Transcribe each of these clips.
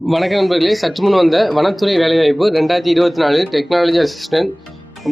வணக்க நண்பர்களே சற்று முன் வந்த வனத்துறை வேலைவாய்ப்பு ரெண்டாயிரத்தி இருபத்தி நாலு டெக்னாலஜி அசிஸ்டன்ட்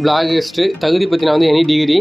பிளாகிஸ்ட்டு தகுதி பற்றினா வந்து எனி டிகிரி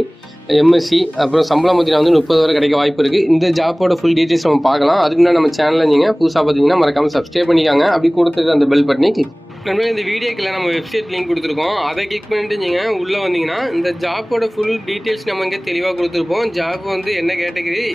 எம்எஸ்சி அப்புறம் சம்பளம் பற்றினா வந்து முப்பது வரை கிடைக்க வாய்ப்பு இருக்குது இந்த ஜாப்போட ஃபுல் டீட்டெயில்ஸ் நம்ம பார்க்கலாம். அதுக்கு முன்னாடி நம்ம சேனலில் நீங்கள் புதுசாக பார்த்தீங்கன்னா மறக்காமல் சப்ஸ்கிரைப் பண்ணிக்காங்க. அப்படி கொடுத்துருக்க அந்த பெல் பட்டனை கிளிக் நண்பர்களே இந்த வீடியோக்கில் நம்ம வெப்சைட் லிங்க் கொடுத்துருக்கோம். அதை கிளிக் பண்ணிட்டு நீங்கள் உள்ளே வந்தீங்கன்னா இந்த ஜாப்போட ஃபுல் டீட்டெயில்ஸ் நம்ம இங்கே தெளிவாக கொடுத்துருப்போம். ஜாப் வந்து என்ன கேட்டகரி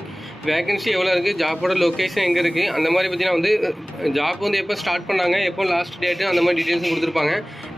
வேகன்சி எவ்வளோ இருக்குது ஜாப்போட லொக்கேஷன் எங்கே இருக்குது அந்த மாதிரி பார்த்தீங்கன்னா வந்து ஜாப் வந்து எப்போ ஸ்டார்ட் பண்ணாங்க எப்போ லாஸ்ட் டேட்டு அந்த மாதிரி டீட்டெயில்ஸும் கொடுத்துருப்பாங்க.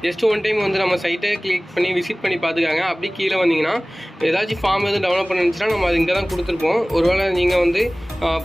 ஜஸ்ட் ஒன் டைம் வந்து நம்ம சைட்டை கிளிக் பண்ணி விசிட் பண்ணி பார்த்துக்காங்க. அப்படி கீழே வந்தீங்கன்னா ஏதாச்சும் ஃபார்ம் எதுவும் டவுன்லோட் பண்ணிச்சுன்னா நம்ம அது இங்கே தான் கொடுத்துருப்போம். ஒருவேளை நீங்கள் வந்து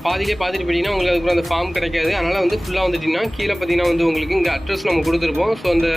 பாதியிலே பார்த்துட்டு போயிட்டீங்கன்னா உங்களுக்கு அதுக்கப்புறம் அந்த ஃபார்ம் கிடைக்காது. அதனால் வந்து ஃபுல்லாக வந்துட்டிங்கன்னா கீழே பார்த்தீங்கன்னா வந்து உங்களுக்கு இங்கே அட்ரஸ் நம்ம கொடுத்துருப்போம். ஸோ அந்த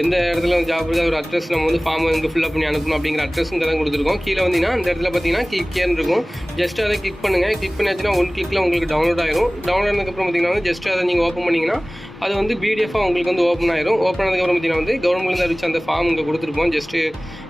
எந்த இடத்துல ஜாப் இருக்குது ஒரு அட்ரஸ் நம்ம வந்து ஃபார்ம் இங்கே ஃபில்அப் பண்ணி அனுப்பணும் அப்படிங்கிற அட்ரஸ் இங்கே தான் கொடுத்துருக்கோம். கீழே வந்தீங்கன்னா அந்த இடத்துல பார்த்தீங்கன்னா கிளிக் இருக்கும். ஜஸ்ட் அதை கிளிக் பண்ணுங்கள் கிளிக் பண்ணியாச்சுன்னா ஒன் கிளிக்கில் உங்களுக்கு டவுன்லோட் ஆயிரும். டவுன்லோட் ஆனதுக்கப்புறம் பார்த்தீங்கன்னா வந்து ஜஸ்ட் அதை நீங்கள் ஓப்பன் பண்ணிங்கன்னா அது வந்து பிடிஎஃபாக உங்களுக்கு வந்து ஓப்பன் ஆயிரும். ஓப்பன் ஆனதுக்கப்புறம் பார்த்தீங்கன்னா வந்து கவர்மெண்ட்லேருந்து அறிவிச்ச அந்த ஃபார்ம் இங்கே கொடுத்துருப்போம். ஜஸ்ட்டு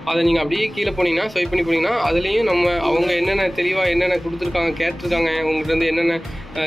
அதை நீங்கள் அப்படியே கீழே போனீங்கன்னா ஸ்வைப் பண்ணி போனீங்கன்னா அதுலேயும் நம்ம அவங்க என்னென்ன தெளிவாக என்னென்ன கொடுத்துருக்காங்க கேட்டிருக்காங்க உங்கள்கிட்ட வந்து என்னென்ன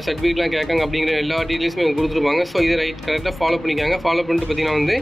சர்டிஃபிகேட்லாம் கேட்காங்க அப்படிங்கிற எல்லா டீட்டெயில்ஸுமே கொடுத்துருப்பாங்க. ஸோ இதை ரைட் கரெக்டாக ஃபாலோ பண்ணிக்காங்க. ஃபாலோ பண்ணிட்டு பார்த்தீங்கன்னா வந்து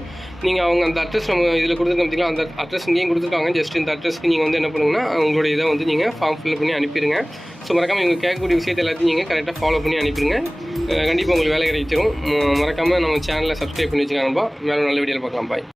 நீங்கள் அவங்க அந்த அட்ரஸ் நம்ம இதில் கொடுத்துருக்க பார்த்தீங்களா அந்த அட்ரஸ் இங்கேயும் கொடுத்துருக்காங்க. ஜஸ்ட் இந்த அட்ரஸ்க்கு நீங்கள் வந்து என்ன பண்ணுங்கன்னா உங்களுடைய இதை வந்து நீங்கள் ஃபார்ம் ஃபில் பண்ணி அனுப்பிடுங்க. ஸோ மறக்காமல் இவங்க கேட்கக்கூடிய விஷயத்தை எல்லாத்தையும் நீங்கள் கரெக்டாக ஃபாலோ பண்ணி அனுப்பிடுங்க. கண்டிப்பாக உங்களுக்கு வேலை கிடைச்சிரும். மறக்காமல் நம்ம சேனலை சப்ஸ்கிரைப் பண்ணி வச்சுக்காங்கப்பா மேலே நல்ல வீடியோவில் பார்க்கலாம். பாய்